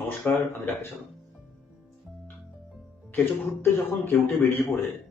নমস্কার, আমি রাকেশ আলম। কেঁচো খুঁড়তে যখন কেউটে বেরিয়ে পড়ে,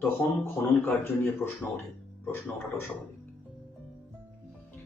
তখন খনন কার্য নিয়ে প্রশ্ন ওঠে, প্রশ্ন ওঠাটাও স্বাভাবিক।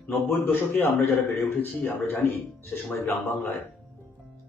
নব্বই দশকে আমরা যারা বেড়ে উঠেছি, আমরা জানি সে সময় গ্রাম বাংলায়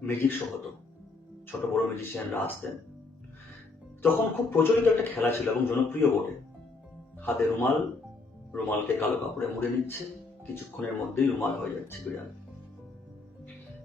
ম্যাজিক শো হতো। ছোট বড় ম্যাজিশিয়ানরা আসতেন। তখন খুব প্রচলিত একটা খেলা ছিল এবং জনপ্রিয় বটে। হাতে রুমাল, রুমালকে কালো কাপড়ে মুড়ে নিচ্ছে, কিছুক্ষণের মধ্যেই রুমাল হয়ে যাচ্ছে বিড়াল।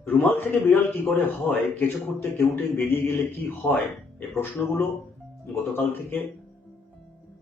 রুমাল থেকে বিড়াল কি করে হয়, কেঁচো খুঁড়তে কেউটে বেরিয়ে গেলে কি হয়, এ প্রশ্নগুলো গতকাল থেকে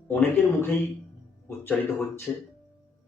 অনেকের মুখেই উচ্চারিত হচ্ছে।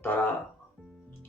তারা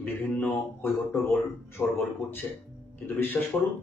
বিভিন্ন হৈহট্টগোল সরগোল করছে। কিন্তু বিশ্বাস করুন,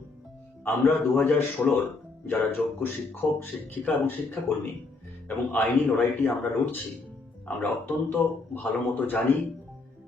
আমরা দু হাজার ষোলোর যারা যোগ্য শিক্ষক, শিক্ষিকা এবং শিক্ষাকর্মী এবং আইনি লড়াইটি আমরা লড়ছি, আমরা অত্যন্ত ভালো মতো জানি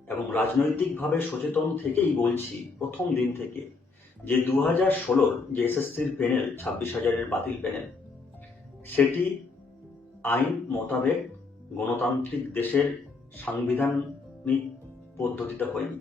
এবং রাজনৈতিকভাবে সচেতন থেকেই বলছি, প্রথম দিন থেকে। যে দু হাজার ষোলোর যে এসএসসির প্যানেল ছাব্বিশ হাজারের বাতিল প্যানেল সেটি আইন মোতাবেক গণতান্ত্রিক দেশের সাংবিধানিক পদ্ধতিতে হয়নি।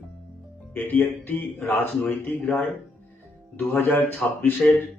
এটি একটি রাজনৈতিক রায়। দু হাজার ছাব্বিশের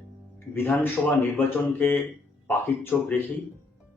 বিধানসভা নির্বাচনকে পাখির চোখ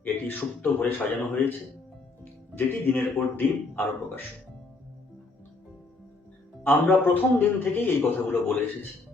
এটি সুপ্ত করে সাজানো হয়েছে, যেটি দিনের পর দিন আরও প্রকাশ্য। আমরা প্রথম দিন থেকেই এই কথাগুলো বলে এসেছি।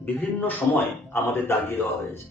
বিভিন্ন সময় আমাদের দাগিয়ে দেওয়া হয়েছে।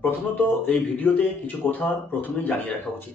প্রথমত, এই ভিডিওতে কিছু কথা প্রথমেই জানিয়ে রাখা উচিত।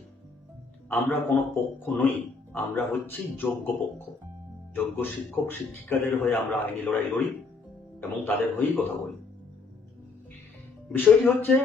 আমরা কোনো পক্ষ নই, আমরা হচ্ছি যোগ্য পক্ষ। যোগ্য শিক্ষক, শিক্ষিকাদের হয়ে আমরা আইনি লড়াই লড়ি এবং তাদের হয়েই কথা বলি। বিষয়টি হচ্ছে,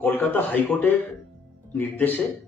কলকাতা হাইকোর্টের নির্দেশে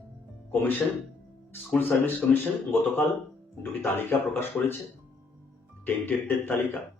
কমিশন, স্কুল সার্ভিস কমিশন গতকাল দুটি তালিকা প্রকাশ করেছে। টেন্টেডদের তালিকা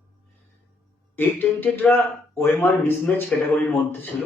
এই টেন্টেডরা ওএমআর মিসম্যাচ ক্যাটাগরির মধ্যে ছিল,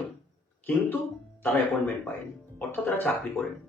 কিন্তু তারা অ্যাপয়েন্টমেন্ট পায়নি, অর্থাৎ তারা চাকরি করেনি।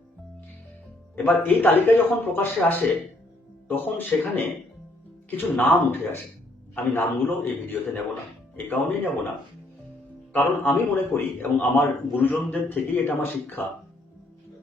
এবার এই তালিকা যখন প্রকাশ্যে আসে, তখন সেখানে কিছু নাম উঠে আসে। আমি নামগুলো এই ভিডিওতে নেব না, এই কারণেই নেব না। কারণ আমি মনে করি, এবং আমার গুরুজনদের থেকেই এটা আমার শিক্ষা,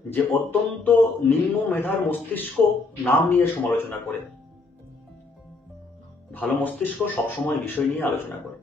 যে অত্যন্ত নিম্ন মেধার মস্তিষ্ক নাম নিয়ে সমালোচনা করে। ভালো মস্তিষ্ক সবসময় বিষয় নিয়ে আলোচনা করে।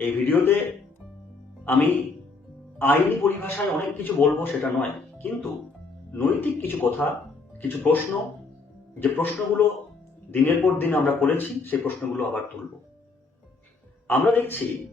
এই ভিডিওতে আমি আইনি পরিভাষায় অনেক কিছু বলব সেটা নয়, কিন্তু নৈতিক কিছু কথা, কিছু প্রশ্ন, যে প্রশ্নগুলো দিনের পর দিন আমরা করেছি, সেই প্রশ্নগুলো আবার তুলব। আমরা দেখছি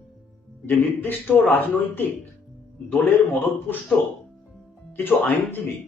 যে নির্দিষ্ট রাজনৈতিক দলের মদতপুষ্ট কিছু আইনজীবী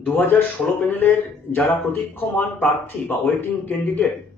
দু হাজার ষোলো প্যানেলের যারা প্রতীক্ষমান প্রার্থী বা ওয়েটিং ক্যান্ডিডেট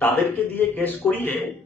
তাদেরকে দিয়ে কেস করিয়ে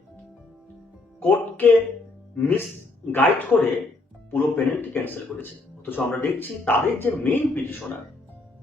কোর্টকে মিস গাইড করে পুরো প্যানেলটি ক্যান্সেল করেছে। অথচ আমরা দেখছি তাদের যে মেইন পিটিশনার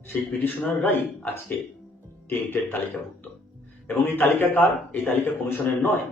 সেই পিটিশনাররাই আজকে টেন্টের তালিকাভুক্ত। এবং এই তালিকা কার? এই তালিকা কমিশনের নয়।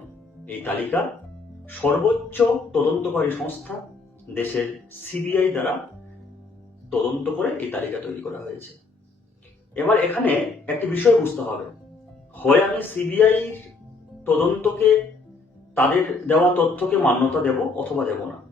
এই তালিকা সর্বোচ্চ তদন্তকারী সংস্থা দেশের সিবিআই দ্বারা তদন্ত করে এই তালিকা তৈরি করা হয়েছে। এবার এখানে একটি বিষয় বুঝতে হবে। হয় আমি সিবিআই তদন্তকে, তাদের দেওয়া তথ্যকে মান্যতা দেব অথবা দেব না।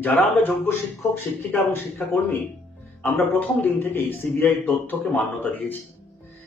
যারা আমরা যোগ্য শিক্ষক, শিক্ষিকা এবং শিক্ষাকর্মী, আমরা প্রথম দিন থেকেই সিবিআই তথ্যকে মান্যতা দিয়েছি।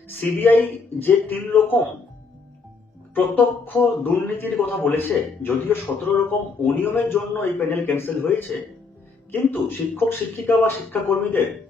সিবিআই যে তিন রকম প্রত্যক্ষ দুর্নীতির কথা বলেছে, যদিও সতেরো রকম অনিয়মের জন্য এই প্যানেল ক্যান্সেল হয়েছে, কিন্তু শিক্ষক, শিক্ষিকা বা শিক্ষাকর্মীদের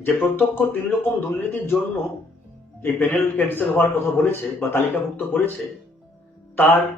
যে প্রত্যক্ষ তিন রকম দুর্নীতির জন্য এই প্যানেল ক্যান্সেল হওয়ার কথা বলেছে বা তালিকাভুক্ত করেছে, তার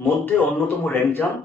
মধ্যে অন্যতম র্যাঙ্ক জাম্প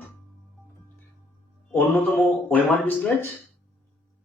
অন্যতম ওয়েমার বিজনেস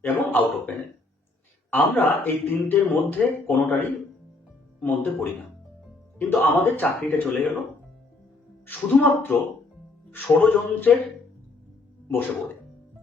এবং আউট অফ প্যানেল আমরা এই তিনটের মধ্যে কোনোটারই মধ্যে পড়ি না। কিন্তু আমাদের চাকরিটা চলে গেল। শুধুমাত্র ষড়যন্ত্রের বসে পড়ে।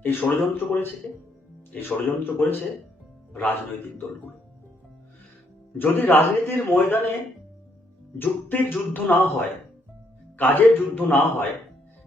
এই ষড়যন্ত্র করেছে এই ষড়যন্ত্র করেছে রাজনৈতিক দলগুলো। যদি রাজনীতির ময়দানে যুক্তির যুদ্ধ না হয়, কাজের যুদ্ধ না হয়,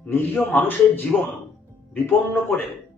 নিরীহ মানুষের জীবন বিপন্ন করে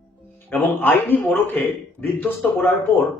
এবং আইনি মোড়কে বিধ্বস্ত করার পর,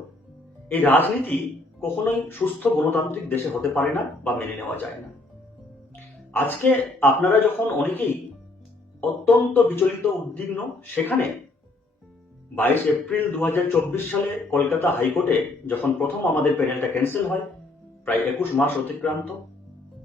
এই রাজনীতি কখনোই সুস্থ গণতান্ত্রিক দেশে হতে পারে না বা মেনে নেওয়া যায় না। আজকে আপনারা যখন অনেকেই অত্যন্ত বিচলিত, উদ্বিগ্ন, সেখানে বাইশ এপ্রিল দু হাজার চব্বিশ সালে কলকাতা হাইকোর্টে যখন প্রথম আমাদের প্যানেলটা ক্যান্সেল হয়, প্রায় একুশ মাস অতিক্রান্ত,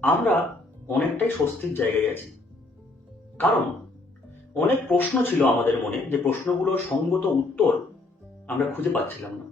আমরা অনেকটাই স্বস্তির জায়গায় আছি। কারণ অনেক প্রশ্ন ছিল আমাদের মনে যে প্রশ্নগুলোর সঙ্গত উত্তর আমরা খুঁজে পাচ্ছিলাম না।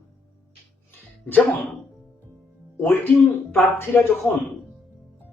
যেমন, ওয়েটিং প্রার্থীরা যখন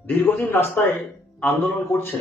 দীর্ঘদিন রাস্তায় আন্দোলন করছেন,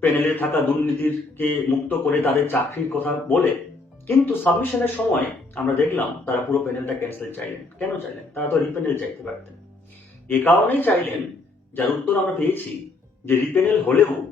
প্যানেলে থাকা দুর্নীতিকে মুক্ত করে তাদের চাকরির কথা বলে কিন্তু সাবমিশনের সময় আমরা দেখলাম তারা পুরো প্যানেলটা ক্যান্সেল চাইলেন। কেন চাইলেন? তারা তো রিপ্যানেল চাইতে পারতেন। এ কারণেই চাইলেন, যার উত্তর আমরা পেয়েছি, যে রিপ্যানেল হলেও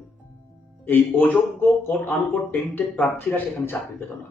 এই অযোগ্য কোট আনকোট টেন্টেড প্রার্থীরা সেখানে চাকরি পেত না।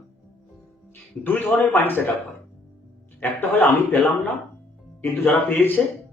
দুই ধরনের মাইন্ড সেট আপ হয়। একটা হয়, আমি পেলাম না, কিন্তু যারা পেয়েছে,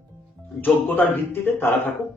যোগ্যতার ভিত্তিতে তারা থাকুক,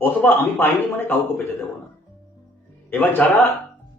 অথবা আমি পাইনি মানে কাউকে পেতে দেব না। এবার যারা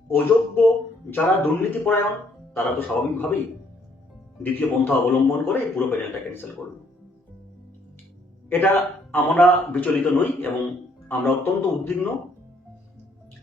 অযোগ্য, যারা দুর্নীতিপরায়ণ তারা তো স্বাভাবিকভাবেই দ্বিতীয় পন্থা অবলম্বন করে পুরো প্যানেলটা ক্যান্সেল করল। এটা আমরা বিচলিত নই এবং আমরা অত্যন্ত উদ্বিগ্ন।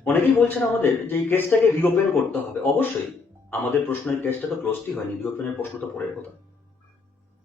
অনেকেই বলছেন আমাদের যে এই কেসটাকে রিওপেন করতে হবে। অবশ্যই, আমাদের প্রশ্নের কেসটা তো ক্লোজটি হয়নি রিওপেনের প্রশ্ন তো পরের কথা।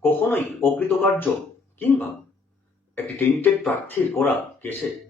কখনোই অকৃতকার্য কিংবা একটি টেন্টেড প্রার্থীর করা কেসে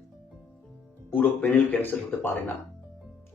পুরো প্যানেল ক্যান্সেল হতে পারে না।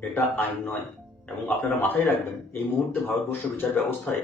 এটা আইন নয়। এবং আপনারা মাথায় রাখবেন, এই মুহূর্তে ভারতবর্ষ বিচার ব্যবস্থায়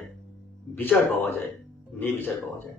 বিচার পাওয়া যায় নে বিচার পাওয়া যায়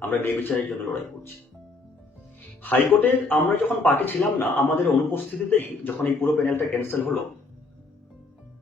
আমরা নে বিচারের জন্য লড়াই করছি। হাইকোর্টে আমরা যখন পার্টি ছিলাম না, আমাদের অনুপস্থিতিতেই যখন এই পুরো প্যানেলটা ক্যান্সেল হলো,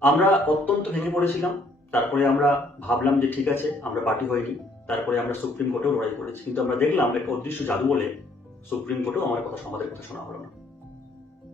আমরা অত্যন্ত ভেঙে পড়েছিলাম। তারপরে আমরা ভাবলাম যে ঠিক আছে, আমরা পার্টি হয়নি। তারপরে আমরা সুপ্রিম কোর্টেও লড়াই করেছি। কিন্তু আমরা দেখলাম একটা অদৃশ্য জাদু বলে সুপ্রিম কোর্টেও আমার কথা, সমাজের কথা শোনা হলো না।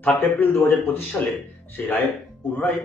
থার্ড এপ্রিল দু সালে সেই রায়ের পুনরায়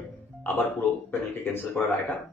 আবার পুরো প্যানেলকে ক্যান্সেল করার রায়টা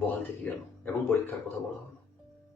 বহাল থেকে গেল এবং পরীক্ষার কথা বলা হলো।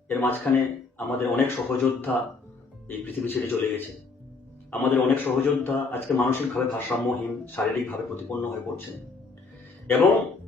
এর মাঝখানে আমাদের অনেক সহযোদ্ধা এই পৃথিবী ছেড়ে চলে গেছে। আমাদের অনেক সহযোদ্ধা আজকে মানসিকভাবে ভারসাম্যহীন, শারীরিকভাবে প্রতিপন্ন হয়ে পড়ছেন। এবং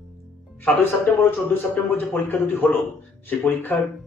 সাতই সেপ্টেম্বর ও চোদ্দই সেপ্টেম্বর যে পরীক্ষা দুটি হলো সেই পরীক্ষার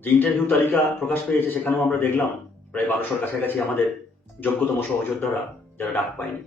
যে ইন্টারভিউ তালিকা প্রকাশ পেয়েছে সেখানেও আমরা দেখলাম, প্রায় বারোশোর কাছাকাছি আমাদের যোগ্যতম সহযোদ্ধারা যারা ডাক পায়নি।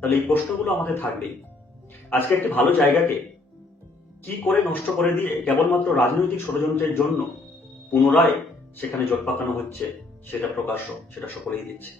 তাহলে এই প্রশ্নগুলো আমাদের থাকবেই। আজকে একটি ভালো জায়গাকে কি করে নষ্ট করে দিয়ে কেবলমাত্র রাজনৈতিক ষড়যন্ত্রের জন্য পুনরায় সেখানে জট পাকানো হচ্ছে, সেটা প্রকাশ্য, সেটা সকলেই দিচ্ছে।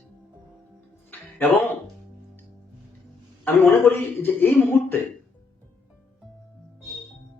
এবং আমি মনে করি যে এই মুহূর্তে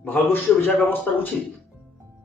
ভারতবর্ষীয় বিচার ব্যবস্থার উচিত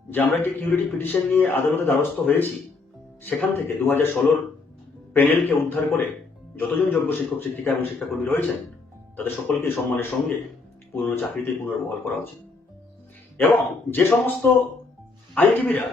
যে আমরা একটি কিউরিটি পিটিশন নিয়ে আদালতে দ্বারস্থ হয়েছি, সেখান থেকে দু হাজার ষোলোর প্যানেলকে উদ্ধার করে যতজন যোগ্য শিক্ষক, শিক্ষিকা এবং শিক্ষাকর্মী রয়েছেন তাদের সকলকে সম্মানের সঙ্গে পুরনো চাকরিতে পুনর্বহাল করা উচিত। এবং যে সমস্ত আইনজীবীরা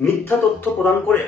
মিথ্যা তথ্য প্রদান করে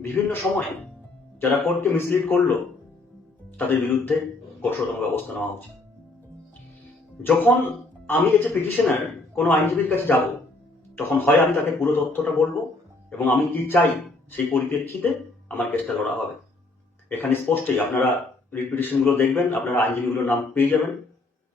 বিভিন্ন সময়ে যারা কোর্টকে মিসলিড করল, তাদের বিরুদ্ধে কঠোরতম ব্যবস্থা নেওয়া উচিত। যখন আমি এজ পিটিশনার কোনো আইনজীবীর কাছে যাব, তখন হয় আমি তাকে পুরো তথ্যটা বলব এবং আমি কি চাই সেই পরিপ্রেক্ষিতে আমার কেসটা লড়া হবে। এখানে স্পষ্টই আপনারা রিপিটিশনগুলো দেখবেন, আপনারা আইনজীবীগুলোর নাম পেয়ে যাবেন।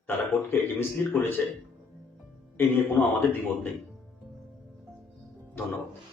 তারা কোর্টকে যে মিসলিড করেছে। এ নিয়ে কোনো আমাদের দ্বিমত নেই। ধন্যবাদ।